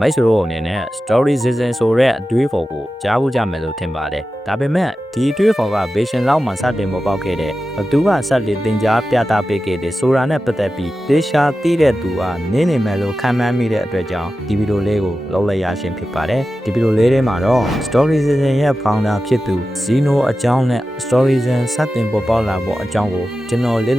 မိုက်ဆိုတော့အနေနဲ့ story season ဆိုတဲ့အတွေးဖော်ကိုကြားဖို့ကြမယ်လို့ထင်ပါတယ်ဒါပေမဲ့ဒီအတွေးဖော်က vision လောက်မှစတင်ပေါ်ပေါက်ခဲ့တဲ့ဘသူကဆက်လက်တင် जा ပြသပေးခဲ့တဲ့ဆိုတာနဲ့ပတ်သက်ပြီးတေရှာသိတဲ့သူကနင်းနေမယ်လို့ခံမှန်းမိတဲ့အတွက်ကြောင့်ဒီဗီဒီယိုလေးကိုလောက်လိုက်ရခြင်းဖြစ်ပါတယ်ဒီဗီဒီယိုလေးထဲမှာတော့ story season ရဲ့ founder ဖြစ်သူ Zeno အကြောင်းနဲ့ story season စတင်ပေါ်ပေါက်လာဖို့အကြောင်းကိုကျွန်တော်လေ့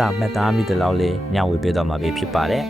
လာမှတ်သားမိတဲ့လောက်လေးညှဝေပေးသွားမှာဖြစ်ပါတယ်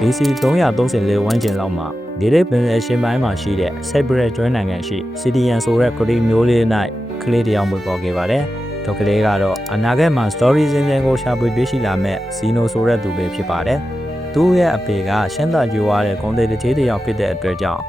BC 334ဝန်းကျင်လောက်မှာဒီတဲ့ပင်လယ်ရှင်ပိုင်းမှာရှိတဲ့ Cyprus ကျွန်းနိုင်ငံရှိ CDN ဆိုတဲ့ခရီးမျိုးလေး၌ကလေးတစ်ယောက်မွေးပေါ်ခဲ့ပါတယ်။ထိုကလေးကတော့အနာဂတ်မှာ story စင်းစင်းကိုရှာဖွေတွေ့ရှိလာမဲ့ Zeno ဆိုတဲ့သူပဲဖြစ်ပါတယ်။သူ့ရဲ့အဖေကရှမ်းသာကြွားတဲ့ဂုံတေတစ်သေးတစ်ယောက်ဖြစ်တဲ့အတွက်ကြောင့်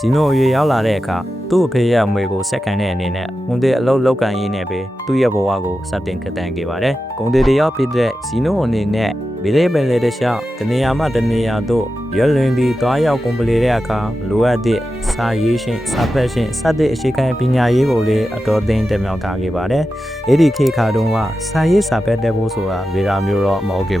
Zeno ရေရောက်လာတဲ့အခါသူ့အဖေရဲ့အမွေကိုစက္ကန်တဲ့အနေနဲ့ဂုံတေအလုပ်လောက်ကန်ရင်းနဲ့ပဲသူ့ရဲ့ဘဝကိုစတင်ခက်တန်းခဲ့ပါတယ်။ဂုံတေတစ်ယောက်ဖြစ်တဲ့ Zeno အနေနဲ့ ဗီလေးပင်လေတခြားတနေရာမှတနေရာတို့ရွက်လွင်ပြီးသွားရောက်ကွန်ပလီတဲ့အခါလိုအပ်တဲ့စာရေးရှင်စာဖတ်ရှင်စတဲ့အရှိခံပညာရေးကိုလည်းအတော်သိမ်းတက်မြောက်ထားခဲ့ပါတယ်။အဲ့ဒီခေတ်ခါတုန်းကစာရေးစာဖတ်တဲ့ဖို့ဆိုတာဗေဒမျိုးတော့မဟုတ်ခဲ့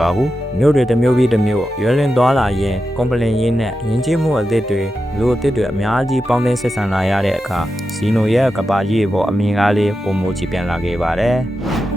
ပါဘူး။မြို့တွေတစ်မျိုးပြီးတစ်မျိုးရွက်လွင်သွားလာရင်ကွန်ပလင်ရင်းနဲ့ယဉ်ကျေးမှုအသစ်တွေလူအသစ်တွေအများကြီးပေါင်းသင်းဆက်ဆံလာရတဲ့အခါဇီနိုရဲ့ကပါကြီးပေါ်အမြင်ကားလေးပုံမူချပြန်လာခဲ့ပါတယ်။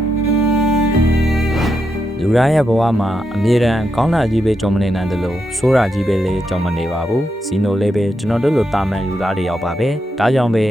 လူတိုင်းရဲ့ဘဝမှာအမြဲတမ်းကောင်းတာကြီးပဲကြုံမနေနိုင်တယ်လို့ဆိုးတာကြီးပဲလည်းကြုံမနေပါဘူးဇီနိုလေးပဲကျွန်တော်တို့လိုတာမန်လူသားတွေရောက်ပါပဲဒါကြောင့်ပဲ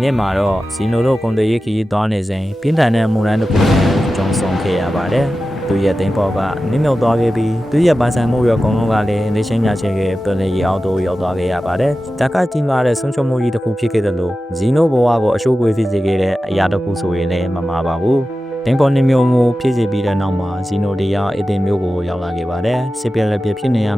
နေ့မှာတော့ဇီနိုတို့ကွန်တေရေးခီးသွားနေစဉ်ပြင်းထန်တဲ့မူရန်တစ်ခုကိုကြုံဆုံခဲ့ရပါတယ်သူရဲ့တိန်ပေါ်ကနင်းမြုပ်သွားခဲ့ပြီးသူရဲ့ပန်းဆိုင်မှုရောအကုန်လုံးကလည်းနေချင်းညာချေခဲ့ပလီရီအောက်တို့ရောက်သွားခဲ့ရပါတယ်။ဒါကကြီးမားတဲ့ဆုံးရှုံးမှုကြီးတစ်ခုဖြစ်ခဲ့တယ်လို့ဇီနိုဘဝကိုအရှိုးပွေဖြစ်စေခဲ့တဲ့အရာတစ်ခုဆိုရင်လည်းမမှားပါဘူး။ တင်ပေါ်နေမျိုးမျိုးဖြစ်စီပြီးတဲ့နောက်မှာဇီနိုတွေရောက်အတင်မျိုးကိုရောက်လာခဲ့ပါတယ်။စစ်ပြက်လက်ပြက်ဖြစ်နေရ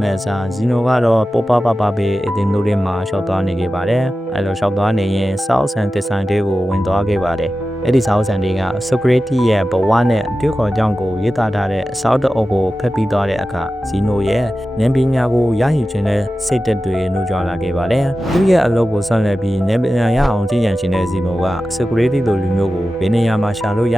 မယ့်အစားဇီနိုကတော့ပေါ်ပပပပဲအတင်မျိုးတွေမှာရှော့သွားနေခဲ့ပါတယ်။အဲလိုရှော့သွားနေရင်စောက်ဆန်တစ်ဆိုင်တွေကိုဝင်သွားခဲ့ပါတယ်။ အဲ့ဒီစောက်ဆန်တွေကဆိုကရက်တီရဲ့ဘဝနဲ့အတွေ့ခေါ်ကြောင့်ကိုရေးသားထားတဲ့စောက်တအုပ်ကိုဖက်ပြီးသွားတဲ့အခါဇီနိုရဲ့ဉာဏ်ပညာကိုရယူခြင်းနဲ့စိတ်သက်တွေနှုတ်ကြလာခဲ့ပါတယ်။သူ့ရဲ့အလုပ်ကိုဆက်လက်ပြီးဉာဏ်ပညာရအောင်ကြည်ရန်ရှင်တဲ့ဇီနိုကဆိုကရက်တီလိုလူမျိုးကိုဘယ်နေရာမှာရှာလို့ရ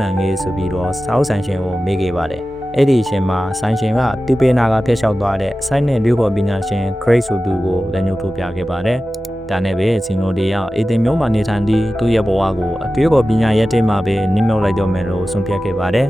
နိုင်လဲဆိုပြီးတော့စောက်ဆန်ရှင်ကိုမေးခဲ့ပါတယ်။အဲ့ဒီအချိန်မှာဆိုင်ရှင်ကတီပေနာကဖျက်လျှောက်သွားတဲ့ဆိုင်းနဲ့လူပေါ်ပညာရှင် Craig ဆိုသူကိုလက်ညှိုးထိုးပြခဲ့ပါတယ်။ ဒါနဲ့ပဲဇင်နိုတွေရောက်အေတင်မျိုးမှာနေထိုင်ပြီးသူ့ရဲ့ဘဝကိုအတွေးပေါ်ပညာရက်တဲ့မှာပဲနင်းမြုပ်လိုက်တော့မယ်လို့ဆုံးဖြတ်ခဲ့ပါတယ်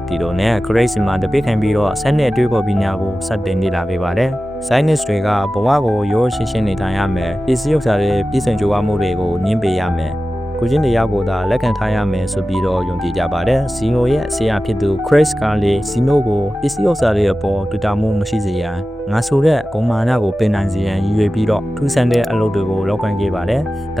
ဒီလိုနဲ့ Crazy မှာတပိတ်ခံပြီးတော့ဆက်နဲ့အတွေးပေါ်ပညာကိုစတင်နေလာခဲ့ပါတယ် Science တွေကဘဝကိုရိုးရှင်းရှင်းနေထိုင်ရမယ်ပစ္စည်းဥစ္စာတွေပြည်စင်ကြိုးဝမှုတွေကိုညှင်းပေးရမယ်ကိုချင်းတရားကိုသာလက်ခံထားရမယ်ဆိုပြီးတော့ယုံကြည်ကြပါတယ်။ဇီနိုရဲ့ဆရာဖြစ်သူ Chris ကလည်းဇီနိုကိုပစ္စည်းဥစ္စာတွေအပေါ်တွေ့တာမှုမရှိစေရန် ငါဆိုတဲ့ဂုံမာနကိုပင်နိုင်စေရန်ရည်ရွယ်ပြီးတော့ထူးဆန်းတဲ့အလုပ်တွေကိုလုပ်ကိုင်ခဲ့ပါတယ်။တ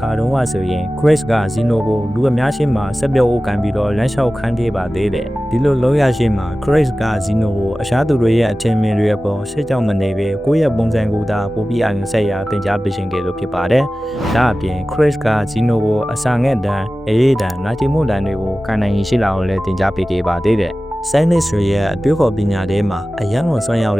ခါတုန်းကဆိုရင် Chris ကဇီနိုကိုလူအများရှင်းမှာဆက်ပြောအိုကန်ပြီးတော့လမ်းလျှောက်ခန်းခဲ့ပါသေးတယ်။ဒီလိုလုပ်ရရှိမှာ Chris ကဇီနိုကိုအခြားသူတွေရဲ့အထင်မြင်တွေအပေါ်ရှေ့ကြောင်မနေပဲကိုယ့်ရဲ့ပုံစံကိုသာပိုပြီးအရင်ဆက်ရတင် जा ပေးရှင်ခဲ့လို့ဖြစ်ပါတယ်။ဒါအပြင် Chris ကဇီနိုကိုအစာငက်တန်းအေးတန်းနာကျင်မှုတန်းတွေကိုခံနိုင်ရရှိလာအောင်လည်းတင် जा ပေးခဲ့ပါသေးတယ်။ Science ရဲ့အတွေးခေါ်ပညာထဲမှာအရန်ကိုဆွမ်းရောက်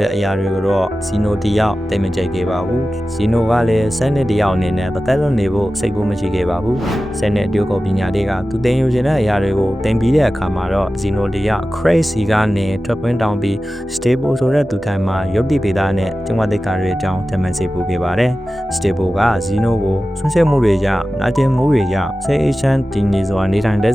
တဲ့အရာတွေကိုတော့ဇီနိုတယောက်တိတ်မကြိုက်ခဲ့ပါဘူး။ဇီနိုကလည်း Science တယောက်အနေနဲ့ပတ်သက်လို့နေဖို့စိတ်ကူးမရှိခဲ့ပါဘူး။ Science အတွေးခေါ်ပညာတွေကသူတင်ယူခြင်းတဲ့အရာတွေကိုတင်ပြီးတဲ့အခါမှာတော့ဇီနိုတယောက် crazy ကနေထွက်ပွင့်တောင်းပြီး stable ဆိုတဲ့သူတိုင်းမှာရုပ်တိပေသားနဲ့ကျင့်ဝတ်တိတ်္ကာတွေအကြောင်းတမန်စေပို့ခဲ့ပါတယ်။ stable ကဇီနိုကိုဆွန့်ဆက်မှုတွေကြောင့်နာကျင်မှုတွေကြောင့်စိတ်အေးချမ်းတည်နေစွာနေထိုင်တဲ့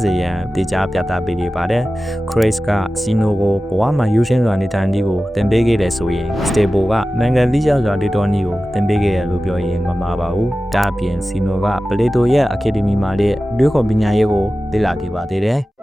စေရန်တေချာပြသပေးခဲ့ပါတယ်။ crazy ကဇီနိုကိုဘဝမှာယူရှင်းစွာနေထိုင်နည်းကိုသင်ပေးခဲ့တယ်ဆိုရင် stable ကနိုင်ငံလိကျစွာဒေတော်နည်းကိုသင်ပေးခဲ့ရလို့ပြောရင်မမှားပါဘူး။ဒါအပြင်ဇီနိုကပလေတိုရဲ့အကယ်ဒမီမှာလည်းတွေးခေါ်ပညာရေးကိုလေ့လာခဲ့ပါသေးတယ်။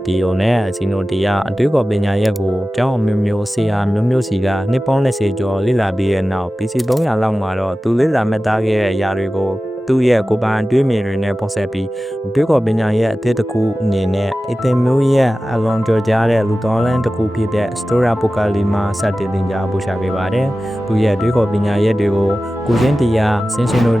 ဒီလိုနဲ့ဇီနိုတီယာအတွေ့အကြုံပညာရက်ကိုကျောင်းအမျိုးမျိုးဆရာမျိုးမျိုးစီကနှစ်ပေါင်း20ကျော်လေ့လာပြီးတဲ့နောက် PC 300လောက်မှာတော့သူလေ့လာမှတ်သားခဲ့တဲ့အရာတွေကို သူ့ရဲ့ကိုယ်ပိုင်တွေးမြင်တွေနဲ့ပုံဆက်ပြီးတွေးခေါ်ပညာရဲ့အသစ်တစ်ခုအနေနဲ့အသင်မျိုးရဲ့အလွန်ကြော်ကြားတဲ့လူတော်လန်းတစ်ခုဖြစ်တဲ့ Stora Pokali မှာစတင်တင်ကြားပို့ချခဲ့ပါတယ်။သူရဲ့တွေးခေါ်ပညာရဲ့တွေကိုကိုချင်းတရား၊စင်ရှင်တို့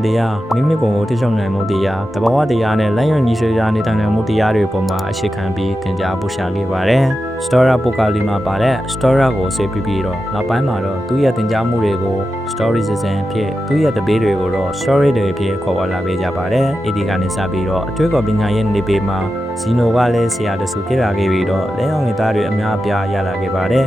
တရား၊မိမိပုံကိုထိချုံနိုင်မှုတရား၊တဘာဝတရားနဲ့လမ်းရွံ့ညီဆွေရာနေထိုင်နိုင်မှုတရားတွေပေါ်မှာအခြေခံပြီးတင်ကြားပို့ချခဲ့ပါတယ်။ Stora Pokali မှာပါတဲ့ Stora ကိုဆေးပြီးပြီးတော့နောက်ပိုင်းမှာတော့သူ့ရဲ့တင်ကြားမှုတွေကို Story season ဖြစ်သူ့ရဲ့တပေးတွေကိုတော့ Story တွေဖြစ်ခေါ်ပေါ်လာခဲ့ကြပါတယ်။အဲဒီကနေစပြီးတော့အထွေကောပညာရေးနေပေမှာဇီနိုကလည်းဆရာတစုဖြစ်လာခဲ့ပြီးတော့လက်အောင်ရသားတွေအများအပြားရလာခဲ့ပါတယ်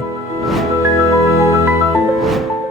။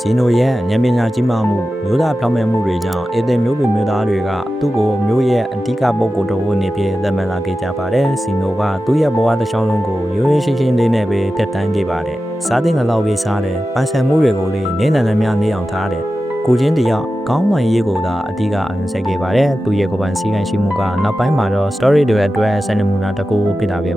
ဂျီနိုရဲ့ဉာဏ်ပညာကြီးမားမှုမျိုးသားပြောင်းလဲမှုတွေကြောင့်အေသင်မျိုးတွေမျိုးသားတွေကသူ့ကိုမျိုးရဲ့အဓိကပုံကိုယ်တော်ဝင်နေပြီးလက်မှတ်လာခဲ့ကြပါတယ်။စီနိုကသူ့ရဲ့ဘဝတစ်ချောင်းလုံးကိုရိုးရိုးရှင်းရှင်းလေးနဲ့ပဲတက်တန်းခဲ့ပါတယ်။စားတဲ့လောက်ပဲစားတယ်။ပန်းဆန်မှုတွေကိုလည်းနင်းနန်များနေအောင်ထားတယ်။ ကိုချင်းတယောက်ကောင်းမှန်ရေးကိုသာအဓိကအရင်ဆက်ခဲ့ပါတယ်။သူ့ရဲ့ကိုယ်ပိုင်စီကံရှိမှုကနောက်ပိုင်းမှာတော့ story တွေအတွက်စံနမူနာတစ်ခုဖြစ်လာခဲ့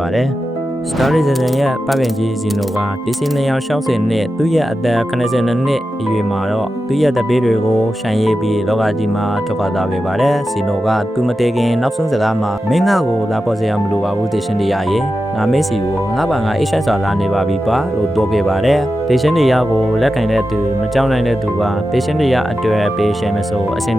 ပါတယ်။ Story ဇာတ်ရဲ့ပပင်ကြီးဇီနိုကဒီစင်နေရောက်60နှစ်သူ့ရဲ့အသက်82နှစ်အရွယ်မှာတော့သူ့ရဲ့တပည့်တွေကိုရှန်ရေးပြီးလောကကြီးမှာထွက်ခွာသွားခဲ့ပါတယ်။ဇီနိုကသူမတည်ခင်နောက်ဆုံးစကားမှာမင်းငါကိုလာပေါ်စရာမလိုပါဘူးတေရှင်တရားရဲ့ ငါမေ့စီကိုငါဘာငါအိတ်ဆက်စွာလာနေပါပြီပါလို့ပြောခဲ့ပါတယ်။တေရှင်တရားကိုလက်ခံတဲ့သူမကြောက်နိုင်တဲ့သူကတေရှင်တရားအတွက်ပေးရှင်မဆိုအစင်း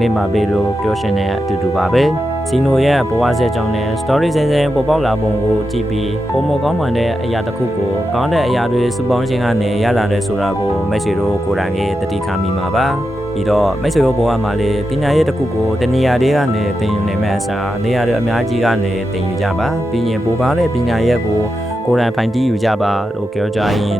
လေးမှာပေးလို့ပြောရှင်တဲ့အတူတူပါပဲ။ ဇီနိုရဲ့ဘဝဆက်ကြောင်းနဲ့ story စင်စင်ပေါ်ပေါက်လာပုံကိုကြည့်ပြီးပုံမကောင်းမှန်တဲ့အရာတစ်ခုကိုကောင်းတဲ့အရာတွေစုပေါင်းခြင်းကနေရလာတဲ့ဆိုတာကိုမိတ်ဆွေတို့ကိုယ်တိုင်ရဲ့တတိခါမိမှာပါပြီးတော့မိတ်ဆွေတို့ဘဝမှာလေပညာရေးတစ်ခုကိုတနေရာလေးကနေသင်ယူနေမဲ့အစားနေရာတွေအများကြီးကနေသင်ယူကြပါပြီးရင်ပိုပါတဲ့ပညာရေးကိုကိုယ်တိုင်ဖိုင်တီးယူကြပါလို့ပြောကြရင်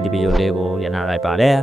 ဒီဗီဒီယိုလေးကိုရနာလိုက်ပါတယ်